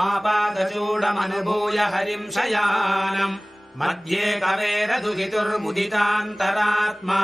आपादचूडमनुभूय हरिम् शयानम् मध्ये कवेरदुहितुर्मुदितान्तरात्मा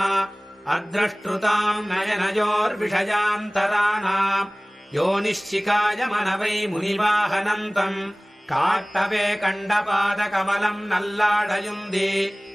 अद्रष्टृताम् नयनयोर्विषयान्तराणाम् यो निश्चिकाय मनवै मुनिवाहनन्तम् காட்டவே கண்டபாத கமலம் நல்லாடையுந்தி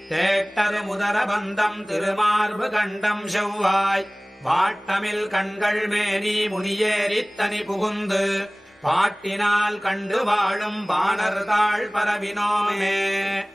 தேட்டரு முதரபந்தம் திருமார்பு கண்டம் செவ்வாய் வாட்டமில் கண்கள் மேனி முனியேறித் தனி புகுந்து பாட்டினால் கண்டு வாழும் வானர் தாழ் பரவினோமே.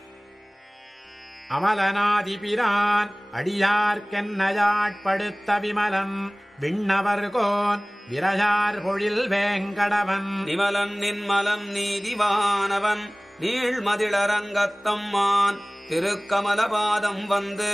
அமலனாதிபிரான் அடியார்க்கென்னையாட்படுத்த விமலன் விண்ணவர்கோன் விரையார் பொழில் வேங்கடவன். நிமலன் நின்மலம் நீதிவானவன் நீள்மதிளரங்கத்தம்மான் திருக்கமலபாதம் வந்து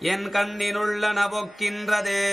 என் கண்ணினுள்ள நபொக்கின்றதே.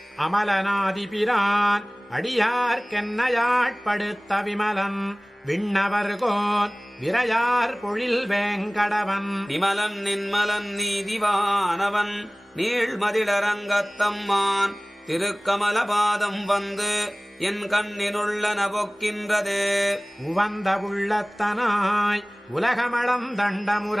அமலனாதிபிரான் அடியார்க்கென்னையாட்படுத்த விமலன் விண்ணவர்கோன் விரையார் பொழில் வேங்கடவன். நிமலன் நின்மலன் நீதிவானவன் நீள்மதிளரங்கத்தம்மான் திருக்கமலபாதம் வந்து என் கண்ணினுள்ள நபொக்கின்றதே உவந்த உள்ளத்தனாய் உலகமளம் தண்டமுற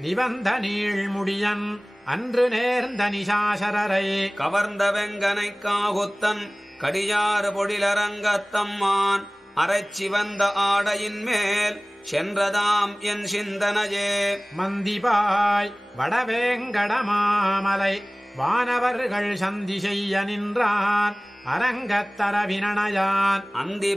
நிவந்த நீழ்முடியன் அன்று நேர்ந்த நிசாசரரை கவர்ந்த வெங்கனை காகுத்தன் கடியாறு பொழிலரங்கத்தம்மான் அரைச்சி வந்த ஆடையின் மேல் சென்றதாம் என் சிந்தனையே. மந்திபாய் வடவேங்கடமாமலை வானவர்கள் சந்தி செய்ய நின்றான் அரங்கத்தரவினணையான். அந்தி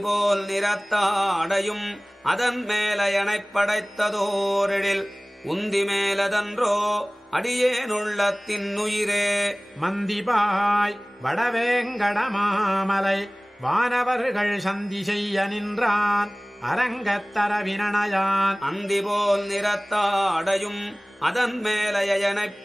போல் நிறத்தாடையும் அதன் மேலயனைப் படைத்ததோரிடில் உந்தி மேலதன்றோ அடியேனுள்ளத்தின் உயிரே. மந்திபாய் வடவேங்கடமாமலை வானவர்கள் சந்தி செய்ய நின்றான் அரங்கத்தரவினணையான். அந்தி போல் நிறத்தாடையும் அதன் மேலயனைப்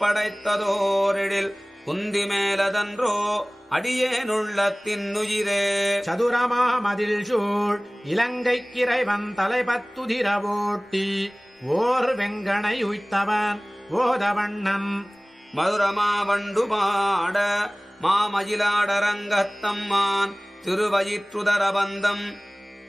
படைத்ததோரிடில் உந்தி மேலதன்றோ அடியேனுள்ளத்தின் உயிரே. சதுரமாமதில் சூழ் இலங்கைக்கிறைவன் தலைபத்துதிர ஓட்டி ஓர் வெங்கனை உய்த்தவன் ஓதவண்ணன் மதுரமா வண்டு பாட மாமயிலாடரங்கத்தம்மான் திருவயிற்றுதரபந்தம்.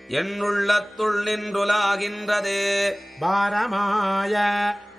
என்னுள்ளத்துள் நின்றுலாகின்றதே. பாரமாய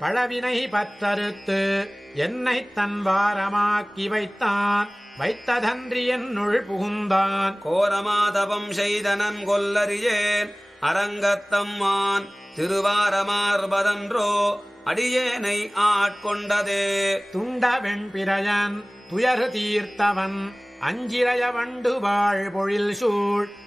பழவினை பற்றறுத்து என்னை தன் வாரமாக்கி வைத்தான். வைத்ததன்றி என்னுள் புகுந்தான். கோரமாதவம் செய்தனன் கொல்லறியேன். அரங்கத்தம்மான் திருவாரமார்பதன்றோ அடியேனை ஆட்கொண்டதே. துண்ட வெண்பிரையன் துயர் தீர்த்தவன் அஞ்சிரைய வண்டு வாழ் பொழில் சூழ்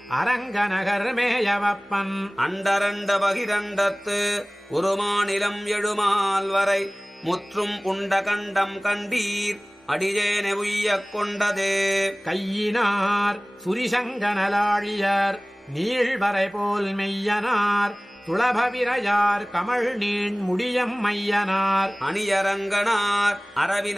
அரங்கநகர் மேயவப்பன். அண்டரண்ட பகிரண்டத்து உருமாநிலம் எழுமால் வரை முற்றும் உண்ட கண்டம் கண்டீர் அடியேனை உய்யக் கொண்டதே. கையினார் சுரிசங்கனலாழியர் நீழ்வரை போல் மெய்யனார் துளபவிரையார் கமழ் நீண் முடியம் மையனார் அணியரங்கனார் அரவின்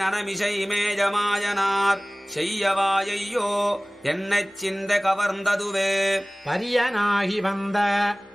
அனமிசை மேஜமாயனார். செய்யவாயையோ என்னைச் சிந்த கவர்ந்ததுவே. பரியனாகி வந்த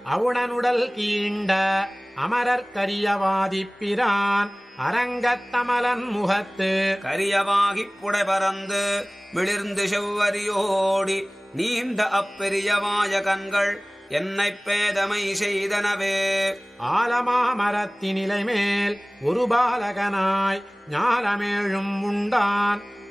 அவுணனுடல் கீண்ட அமரர்கரியவாதிப்பிரான் அரங்கத்தமலன் முகத்து. கரியவாகிப் புடை பறந்து விளிர்ந்து செவ்வரியோடி நீண்ட அப்பெரியமாய கண்கள் என்னைப் பேதமை செய்தனவே. ஆலமாமரத்தினிலை மேல் ஒரு பாலகனாய் ஞாலமேழும் உண்டான்.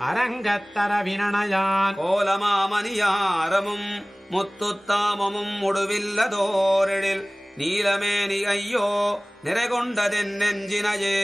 அரங்கத்தரவினணையான் கோலமாமணியாரமும் முத்துத்தாமமும் முடுவில்லதோரிடில் நீலமேனி ஐயோ நிறைகொண்டதென் நெஞ்சினையே.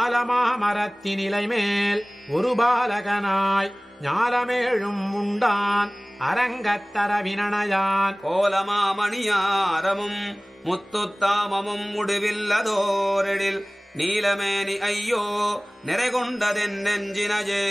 ஆலமாமரத்தினிலை மேல் ஒரு பாலகனாய் ஞாலமேழும் உண்டான் அரங்கத்தரவினணையான் கோலமாமணியாரமும் முத்துத்தாமமும் முடிவில்லதோரிடில் நீலமேனி ஐயோ நிறைகொண்டதென் நெஞ்சினையே.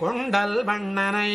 கொண்டல் வண்ணனை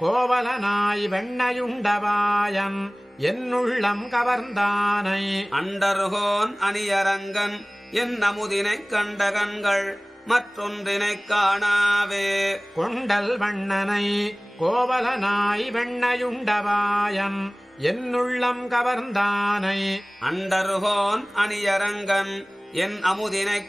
கோவலனாய் வெண்ணையுண்டவாயன் என்னுள்ளம் கவர்ந்தானை. அண்டர்கோன் அணியரங்கன் என் அமுதினைக் கண்ட கண்கள் மற்றொன்றினைக் காணாவே. கொண்டல் வண்ணனை கோவலனாய் வெண்ணையுண்டவாயன் என்னுள்ளம் கவர்ந்தானை. அண்டர்கோன் அணியரங்கன் என் அமுதினைக்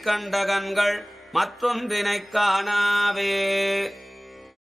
கண்ட கண்கள் மற்றொன்றினைக் காணாவே.